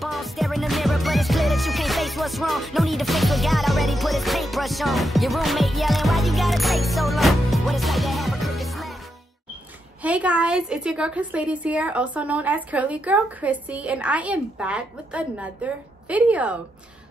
bomb, in the mirror, but it's clear that you can't face what's wrong. No need to fix what God already put his paintbrush on. Your roommate yelling, why you gotta take so long? What it's like to have a. Hey guys, it's your girl Crisleidis here, also known as Curly Girl Chrissy, and I am back with another video.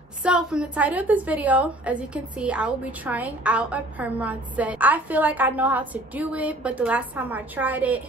So from the title of this video, as you can see, I will be trying out a perm set. I feel like I know how to do it, but the last time I tried it,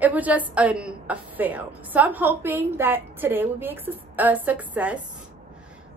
it was just an, a fail. So I'm hoping that today will be a, success.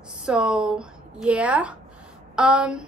So yeah, um,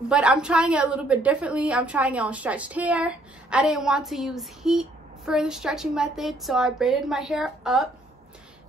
but I'm trying it a little bit differently. I'm trying it on stretched hair. I didn't want to use heat for the stretching method, so I braided my hair up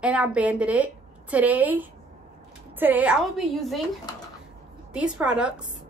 and I banded it. Today, today I will be using these products.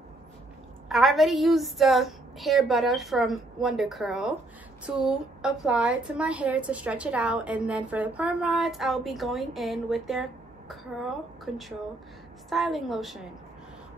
I already used the hair butter from Wonder Curl to apply to my hair to stretch it out and then for the perm rods I'll be going in with their curl control styling lotion.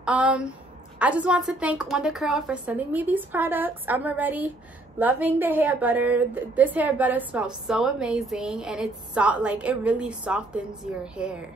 Um I just want to thank Wonder Curl for sending me these products. I'm already loving the hair butter. This hair butter smells so amazing and it's soft like it really softens your hair.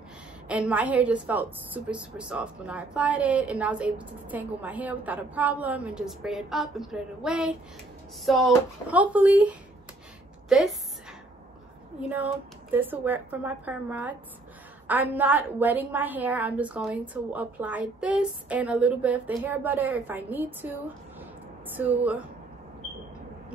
And my hair just felt super super soft when I applied it and I was able to detangle my hair without a problem and just braid it up and put it away so hopefully this you know this will work for my perm rods. I'm not wetting my hair. I'm just going to apply this and a little bit of the hair butter if i need to to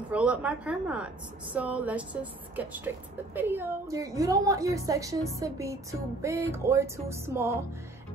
roll up my perm rods. So let's just get straight to the video. You don't want your sections to be too big or too small.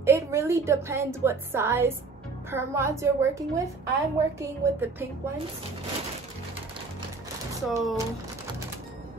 It really depends what size perm rods you're working with. I'm working with the pink ones so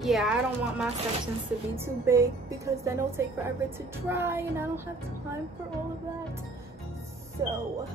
yeah i don't want my sections to be too big because then it'll take forever to dry and i don't have time for all of that. So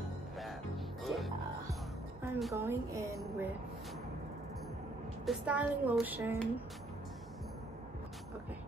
yeah i'm going in with the styling lotion. Okay.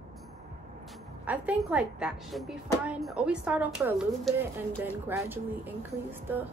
I think like that should be fine. Always start off with a little bit and then gradually increase the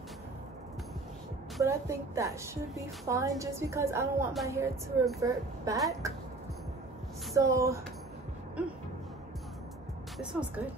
but I think that should be fine just because I don't want my hair to revert back. So, mm, this smells good.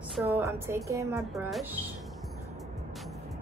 So I'm taking my brush,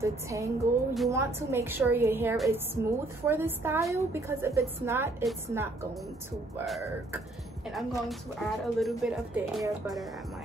the tangle. You want to make sure your hair is smooth for this style because if it's not, it's not going to work. And I'm going to add a little bit of the hair butter at my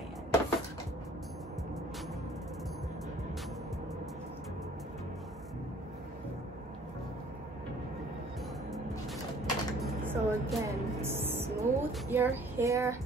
again. Smooth your hair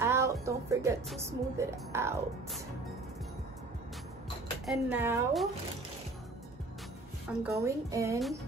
out. Don't forget to smooth it out. And now i'm going in.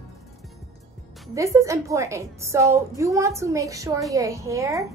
This is important. So you want to make sure your hair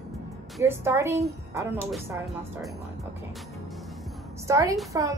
you're starting i don't know which side am i starting on. Okay. Starting from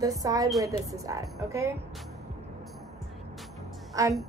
the side where this is at okay? I'm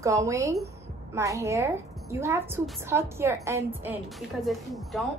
going my hair you have to tuck your ends in because if you don't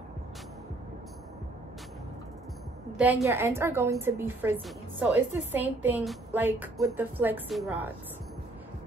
then your ends are going to be frizzy. So it's the same thing like with the flexi rods.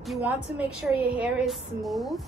You want to make sure your hair is smooth.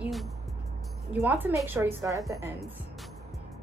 You you want to make sure you start at the ends.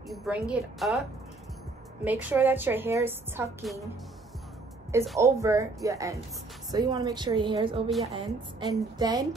You bring it up. Make sure that your hair is tucking is over your ends. So you want to make sure your hair is over your ends. And then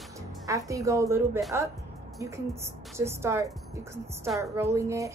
after you go a little bit up, you can just start, you can start rolling it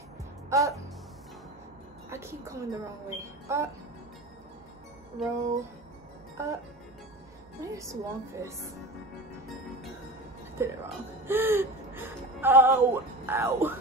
up. I keep going the wrong way. Up, roll, up. My hair's too long for this. I did it wrong. oh, ow.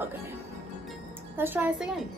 Okay. Let's try this again.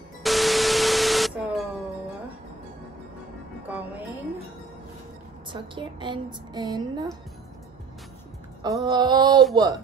So going. Tuck your ends in. Oh!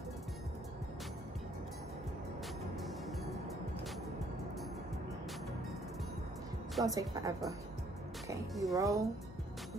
It's gonna take forever. Okay, you roll,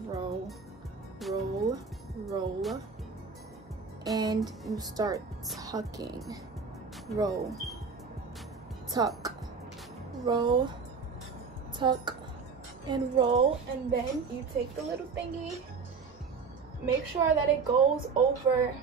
roll, roll, roll, and you start tucking. Roll, tuck, roll, tuck, and roll and then you take the little thingy. Make sure that it goes over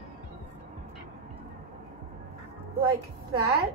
like that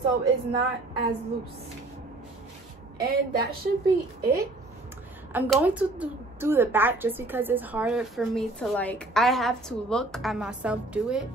so it's not as loose. And that should be it. I'm going to do, the back just because it's harder for me to like i have to look at myself do it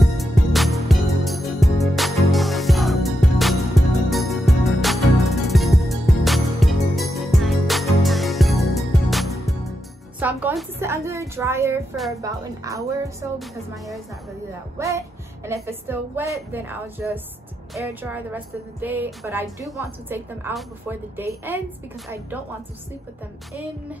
So I'm going to sit under the dryer for about an hour or so because my hair is not really that wet. And if it's still wet, then I'll just air dry the rest of the day. But I do want to take them out before the day ends because I don't want to sleep with them in.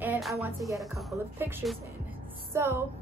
And I want to get a couple of pictures in. So,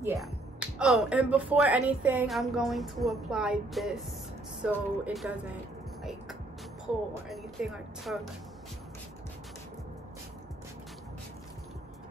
yeah. Oh, and before anything, I'm going to apply this so it doesn't like pull or anything or tug.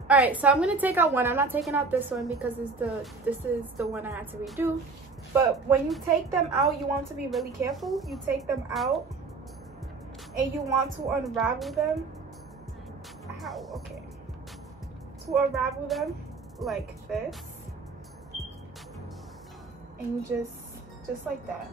All right so i'm gonna take out one. I'm not taking out this one because it's the this is the one i had to redo. But when you take them out you want to be really careful. You take them out and you want to unravel them. How? Okay. To unravel them like this. And you just just like that.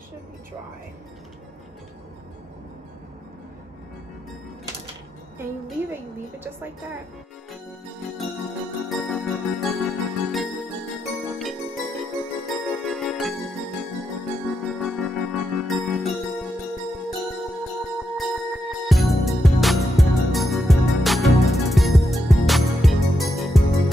Should be dry and you leave it, you leave it just like that.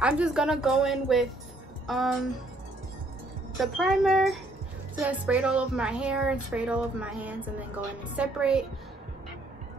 I'm just gonna go in with um the primer. So I spray it all over my hair and spray it all over my hands and then go in and separate.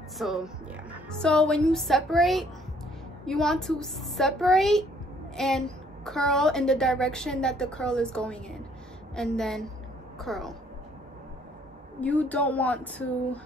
So yeah. So when you separate, you want to separate and curl in the direction that the curl is going in and then curl. You don't want to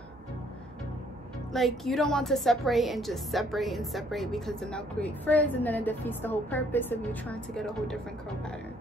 like you don't want to separate and just separate and separate because then that'll create frizz and then it defeats the whole purpose of you trying to get a whole different curl pattern.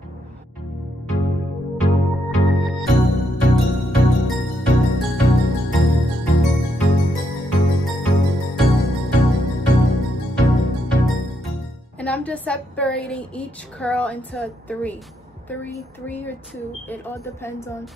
And I'm just separating each curl into three, three, three or two. It all depends on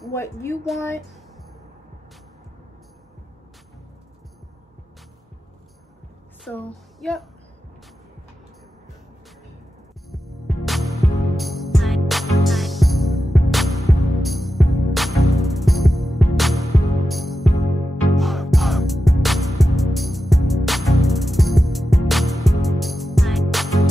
what you want. So, yep.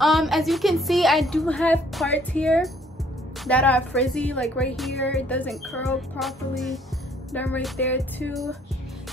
Um, as you can see, I do have parts here that are frizzy, like right here. It doesn't curl properly. Then right there too.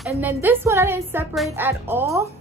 And then this one I didn't separate at all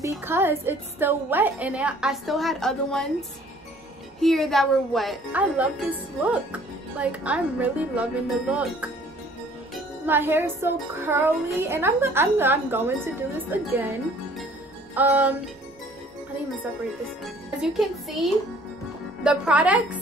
because it's still wet and I still had other ones here that were wet. I love this look. Like, I'm really loving the look. My hair is so curly and I'm, I'm, I'm going to do this again. Um, even separate this. As you can see, the products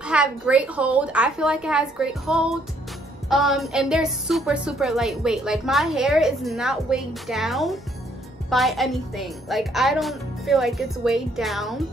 have great hold. I feel like it has great hold. Um, and they're super, super lightweight. Like my hair is not weighed down by anything. Like I don't feel like it's weighed down.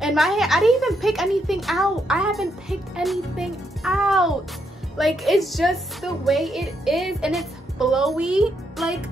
And my hair, I didn't even pick anything out. I haven't picked anything out. Like it's just the way it is and it's flowy. Like,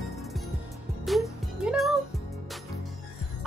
you know,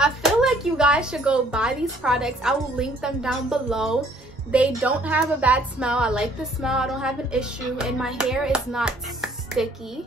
I feel like you guys should go buy these products. I will link them down below. They don't have a bad smell. I like the smell. I don't have an issue. And my hair is not sticky.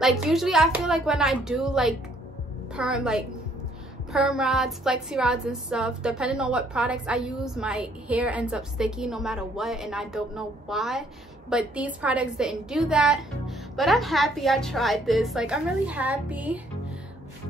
Like usually I feel like when I do like perm like perm rods, flexi rods and stuff, depending on what products I use, my hair ends up sticky no matter what and I don't know why. But these products didn't do that. But I'm happy I tried this. Like I'm really happy.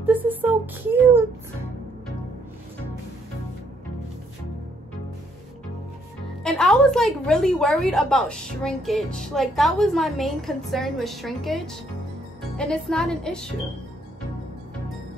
This is so cute. And I was like really worried about shrinkage. Like that was my main concern with shrinkage. And it's not an issue.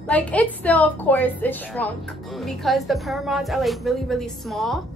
Like it's still, of course, it's shrunk because the perm rods are like really, really small.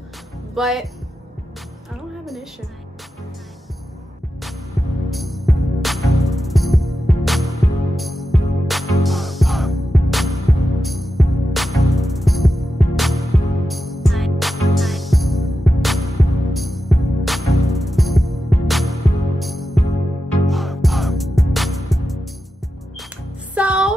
But I don't have an issue.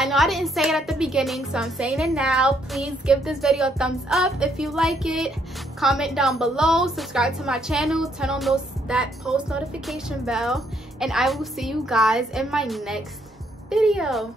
I know I didn't say it at the beginning, so I'm saying it now. Please give this video a thumbs up if you like it. Comment down below, subscribe to my channel, turn on those that post notification bell, and I will see you guys in my next video.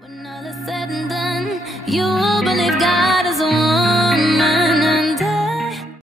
When all is said and done, you believe God is one.